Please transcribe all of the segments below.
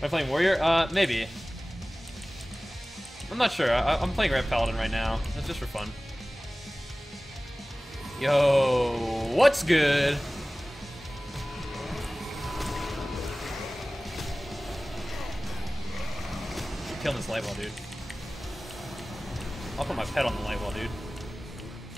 Am I playing Warrior? Uh, maybe. I'm not sure. I I'm playing Ret Paladin right now. That's just for fun. Yo, what's good? Killing this Lightwell, dude. I'll put my pet on the Lightwell, dude.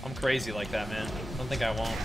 I'm crazy like that, man. Don't think I won't.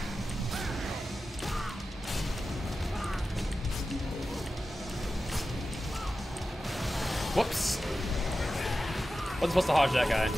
Whoops. Wasn't supposed to hodge that guy.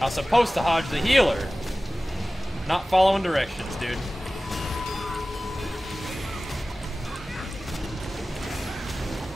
I was supposed to hodge the healer. Not following directions, dude.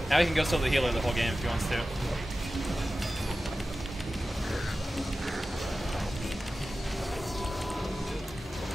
Now he can go solo the healer the whole game if he wants to.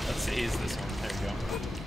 Let's see, he's this one. There we go.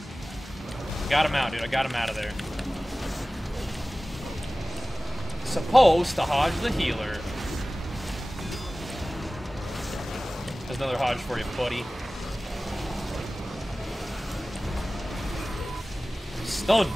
Got him out, dude. I got him out of there. Supposed to hodge the healer. There's another hodge for you, buddy. Stun.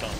Don't.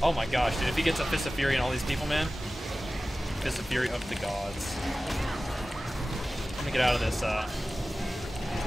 Oh my gosh, dude. If he gets a Fist of Fury and all these people, man. Fist of Fury of the gods. Let me get out of this, uh...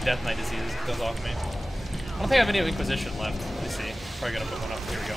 Death Knight disease goes off me. I don't think I have any Inquisition left. Let me see. Probably gotta put one up. Here we go.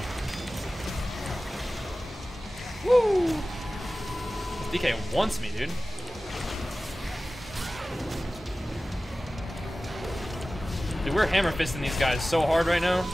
Woo! DK wants me, dude. Dude, we're hammer fisting these guys so hard right now.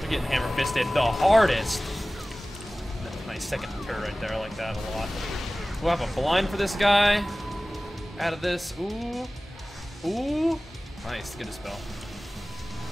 We're getting hammer fisted the hardest. Nice second turret right there. I like that a lot. We'll have a blind for this guy. Out of this. Ooh. Ooh. Nice. Good dispel.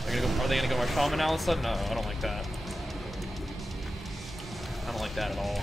Are gonna go, are they gonna go more shaman all of a sudden? No, I don't like that. I don't like that at all.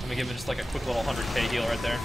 Let me give him just like a quick little 100k heal right there.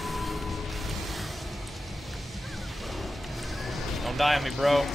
Don't die on me, bro.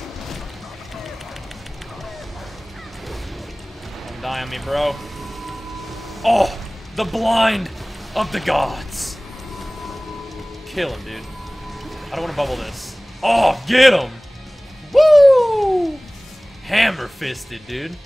Don't die on me, bro. Oh! The blind of the gods! Kill him, dude. I don't want to bubble this. Oh, get him! Woo! Hammer fisted, dude.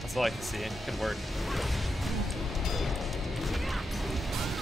That's all I can see. Good work.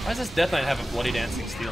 Why does this Death Knight have a bloody dancing steel?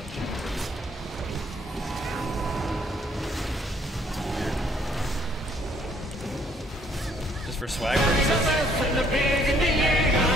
Just for swag?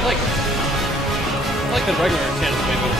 Like, like the regular way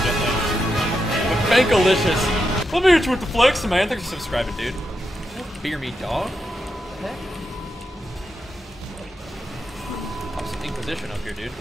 Bankalicious. Let me hit you with the flex, man. Thanks for subscribing, dude. Fear me, dog. Heck? Pop some Inquisition up here, dude.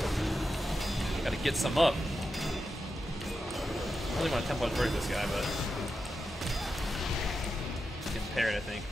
Gotta get some up. I really want to tempo burst this guy, but getting paired, I think.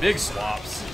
Big swaps.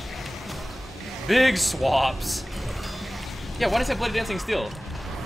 Big swaps. Yeah, why does it Bloody Dancing Steel?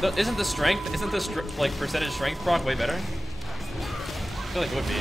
The, isn't the strength, isn't the str like percentage strength proc way better? I feel like it would be.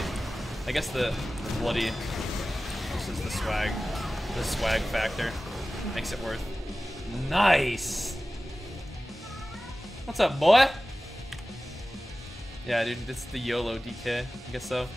I guess the, the bloody, this is the swag, the swag factor makes it worth. Nice. What's up, boy? Yeah, dude, is the YOLO DK. I guess so.